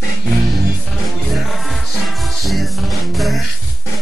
Peguei, irá, se você voltar,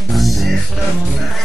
uma certa vontade.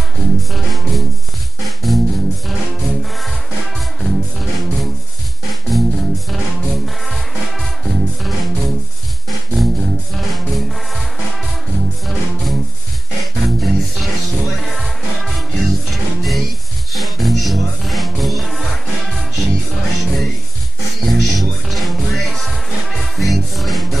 Perfeito,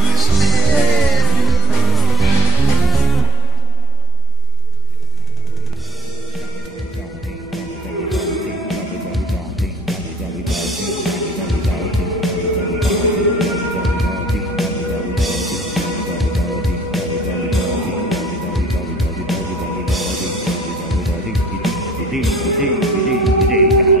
Hey,